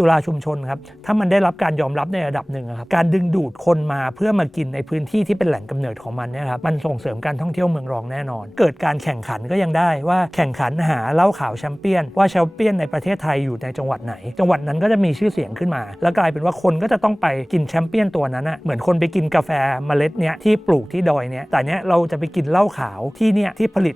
สุราชุมชนครับถ้ามันได้รับการยอมรับในระดับหนึ่งครับการดึงดูดคนมาเพื่อมากินในพื้นที่ที่เป็นแหล่งกำเนิดของมันเนี่ยครับมันส่งเสริมการท่องเที่ยวเมืองรองแน่นอน เกิดการแข่งขันก็ยังได้ว่าแข่งขันหาเหล้าขาวแชมเปี้ยน ว่าแชมเปี้ยนในประเทศไทยอยู่ในจังหวัดไหน จังหวัดนั้นก็จะมีชื่อเสียงขึ้นมา แล้วกลายเป็นว่าคนก็จะต้องไปกินแชมเปี้ยนตัวนั้นอะเหมือนคนไปกินกาแฟเมล็ดเนี้ยที่ปลูกที่ดอยเนี้ยแต่เนี้ยเราจะไปกินเหล้าขาวที่เนี้ยที่ผลิต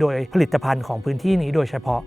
โดยผลิตภัณฑ์ของพื้นที่นี้โดยเฉพาะ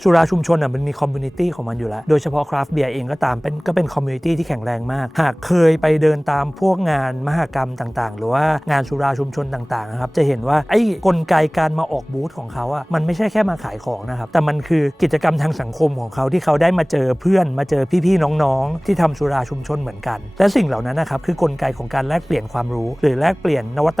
สุราชุมชนอะมันมีคอมมูนิตี้ของมันอยู่แล้ว โดยเฉพาะคราฟต์เบียร์เองก็ตามเป็นก็เป็นคอมมูนิตี้ที่แข็งแรงมาก หากเคยไปเดินตามพวกงานมหกรรมต่างๆ หรือว่างานสุราชุมชนต่างๆนะครับจะเห็นว่าไอ้กลไกการมาออกบูธของเขาอะมันไม่ใช่แค่มาขายของนะครับแต่มันคือกิจกรรมทางสังคมของเขาที่เขาได้มาเจอเพื่อนมาเจอพี่ๆน้องๆ ที่ทำสุราชุมชนเหมือนกัน และสิ่งเหล่านั้นนะครับคือกลไกของการแลกเปลี่ยนความรู้ หรือแลกเปลี่ยนนวัต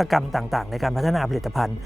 กรรมต่าง ๆ ในการพัฒนาผลิตภัณฑ์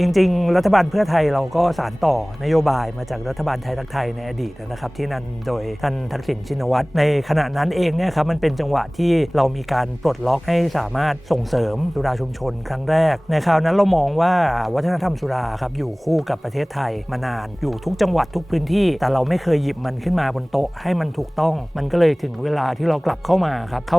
จริง ๆ รัฐบาลเพื่อไทยเราก็สารต่อนโยบายมาจากรัฐบาลไทยรักไทยในอดีตนะครับ ที่นั่นโดยท่านทักษิณชินวัตรในขณะนั้นเองเนี่ยครับมันเป็นจังหวะที่เรามีการปลดล็อกให้สามารถส่งเสริมสุราชุมชนครั้งแรก ในคราวนั้นเรามองว่าวัฒนธรรมสุราครับอยู่คู่กับประเทศไทยมานาน อยู่ทุกจังหวัดทุกพื้นที่ แต่เราไม่เคยหยิบมันขึ้นมาบนโต๊ะให้มันถูกต้อง มันก็เลยถึงเวลาที่เรากลับเข้ามาครับเข้า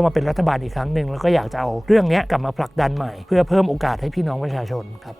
มาเป็นรัฐบาลอีกครั้งหนึ่งแล้วก็อยากจะเอาเรื่องนี้กลับมาผลักดันใหม่ เพื่อเพิ่มโอกาสให้พี่น้องประชาชนครับ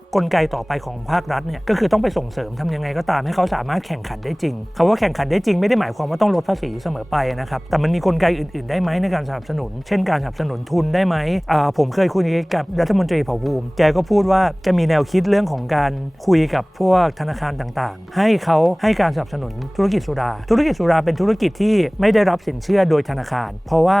กลไกต่อไปของภาครัฐเนี่ยก็คือต้องไปส่งเสริมทำยังไงก็ตามให้เขาสามารถแข่งขันได้จริงคำว่าแข่งขันได้จริงไม่ได้หมายความว่าต้องลดภาษีเสมอไปนะครับแต่มันมีกลไกอื่น ๆ ได้ไหมในการสนับสนุน เช่นการสนับสนุนทุนได้ไหมอ่าผมเคยคุยกับรัฐมนตรีเผ่าภูมิ แกก็พูดว่าจะมีแนวคิดเรื่องของการคุยกับพวกธนาคารต่างๆ ให้เขาให้การสนับสนุนธุรกิจสุรา ธุรกิจสุราเป็นธุรกิจที่ไม่ได้รับสินเชื่อโดยธนาคาร เพราะว่า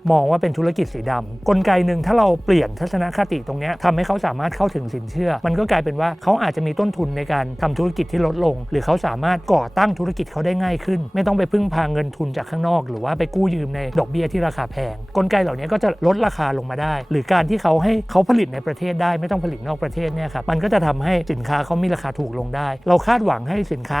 มองว่าเป็นธุรกิจสีดำกลไกหนึ่งถ้าเราเปลี่ยนทัศนคติตรงนี้ทำให้เขาสามารถเข้าถึงสินเชื่อ มันก็กลายเป็นว่าเขาอาจจะมีต้นทุนในการทำธุรกิจที่ลดลง หรือเขาสามารถก่อตั้งธุรกิจเขาได้ง่ายขึ้น ไม่ต้องไปพึ่งพาเงินทุนจากข้างนอก หรือว่าไปกู้ยืมในดอกเบี้ยที่ราคาแพง กลไกเหล่านี้ก็จะลดราคาลงมาได้ หรือการที่เขาให้เขาผลิตในประเทศได้ไม่ต้องผลิตนอกประเทศเนี่ยครับมันก็จะทำให้สินค้าเขามีราคาถูกลงได้ เราคาดหวังให้สินค้า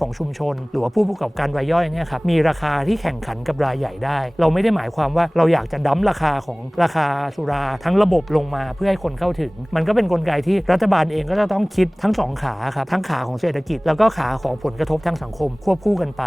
ของชุมชน หรือว่าผู้ประกอบการรายย่อยเนี่ยครับมีราคาที่แข่งขันกับรายใหญ่ได้ เราไม่ได้หมายความว่าเราอยากจะดั้มราคาของราคาสุราทั้งระบบลงมาเพื่อให้คนเข้าถึง มันก็เป็นกลไกที่รัฐบาลเองก็จะต้องคิดทั้งสองขาครับทั้งขาของเศรษฐกิจ แล้วก็ขาของผลกระทบทางสังคมควบคู่กันไป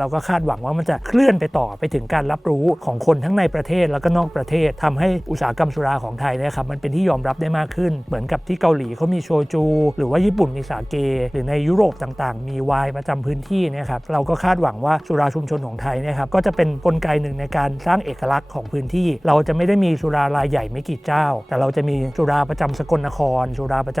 เราก็คาดหวังว่ามันจะเคลื่อนไปต่อไปถึงการรับรู้ของคนทั้งในประเทศแล้วก็นอกประเทศทำให้อุตสาหกรรมสุราของไทยนยครับมันเป็นที่ยอมรับได้มากขึ้น เหมือนกับที่เกาหลีเขามีโชจู หรือว่าญี่ปุ่นมีสาเก หรือในยุโรปต่างๆ มีไวน์ประจำพื้นที่นยครับเราก็คาดหวังว่าสุราชุมชนของไทยนี่ยครับก็จะเป็นกลไกหนึ่งในการสร้างเอกลักษณ์ของพื้นที่ เราจะไม่ได้มีสุรารายใหญ่ไม่กี่เจ้า แต่เราจะมีสุราประจำสกลนคร สุราประจ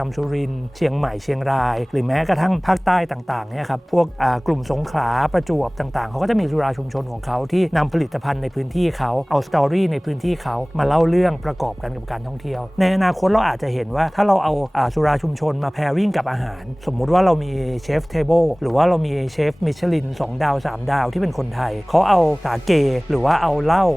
ำสุรินทร์เชียงใหม่เชียงราย หรือแม้กระทั่งภาคใต้ต่างๆเนี่ยครับพวกกลุ่มสงขลาประจวบต่างๆ เขาก็จะมีสุราชุมชนของเขาที่นำผลิตภัณฑ์ในพื้นที่เขาเอาสตอรี่ในพื้นที่เขามาเล่าเรื่องประกอบกันกับการท่องเที่ยว ในอนาคตเราอาจจะเห็นว่าถ้าเราเอาอสุราชุมชนมาแพริ่งกับอาหาร สมมุติว่าเรามีเชฟเทเบิลหรือว่าเรามีเชฟมิชลิน2 ดาว 3 ดาวที่เป็นคนไทย เขาเอาสาเกหรือว่าเอาเหล้า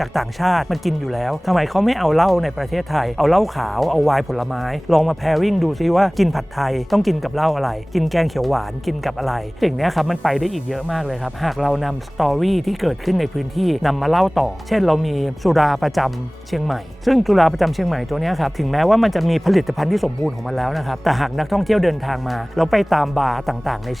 จากต่างชาติมันกินอยู่แล้วทำไมเขาไม่เอาเหล้าในประเทศไทย เอาเหล้าขาวเอาไวน์ผลไม้ ลองมาแพริ่งดูซิว่ากินผัดไทยต้องกินกับเหล้าอะไร กินแกงเขียวหวานกินกับอะไรสิ่งนี้ครับมันไปได้อีกเยอะมากเลยครับหากเรานำสตอรี่ที่เกิดขึ้นในพื้นที่นำมาเล่าต่อ เช่นเรามีสุราประจำเชียงใหม่ ซึ่งสุราประจำเชียงใหม่ตัวนี้ครับถึงแม้ว่ามันจะมีผลิตภัณฑ์ที่สมบูรณ์ของมันแล้วนะครับแต่หากนักท่องเที่ยวเดินทางมาแล้วไปตามบาร์ต่างๆ ในเ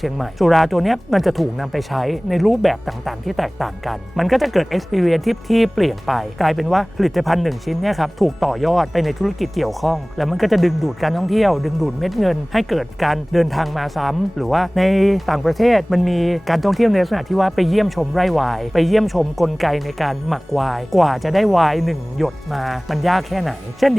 ชียงใหม่สุราตัวนี้มันจะถูกนำไปใช้ในรูปแบบต่างๆ ที่แตกต่างกัน มันก็จะเกิด experience ที่ที่เปลี่ยนไป กลายเป็นว่าผลิตภัณฑ์หนึ่งชิ้นเนี่ยครับถูกต่อยอดไปในธุรกิจเกี่ยวข้อง แล้วมันก็จะดึงดูดการท่องเที่ยว ดึงดูดเม็ดเงิน ให้เกิดการเดินทางมาซ้ำหรือว่าในต่างประเทศมันมีการท่องเที่ยวในลักษณะที่ว่าไปเยี่ยมชมไร่วาย ไปเยี่ยมชมกลไกในการหมักไวน์กว่าจะได้ไวน์หนึ่งหยดมามันยากแค่ไหน เช่นเ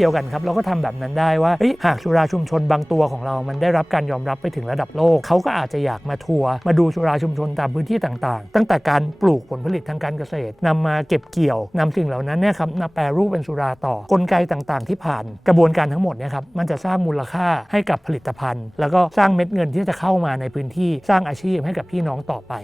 ดียวกันครับ เราก็ทำแบบนั้นได้ว่าหากสุราชุมชนบางตัวของเรามันได้รับการยอมรับไปถึงระดับโลก เขาก็อาจจะอยากมาทัวร์มาดูสุราชุมชนตามพื้นที่ต่างๆ ตั้งแต่การปลูกผลผลิตทางการเกษตรนำมาเก็บเกี่ยวนำสิ่งเหล่านั้นเนี่ยครับมาแปรรูปเป็นสุราต่อกลไกต่างๆ ที่ผ่าน กระบวนการทั้งหมดเนี่ยครับมันจะสร้างมูลค่าให้กับผลิตภัณฑ์ แล้วก็สร้างเม็ดเงินที่จะเข้ามาในพื้นที่สร้างอาชีพให้กับพี่น้องต่อไป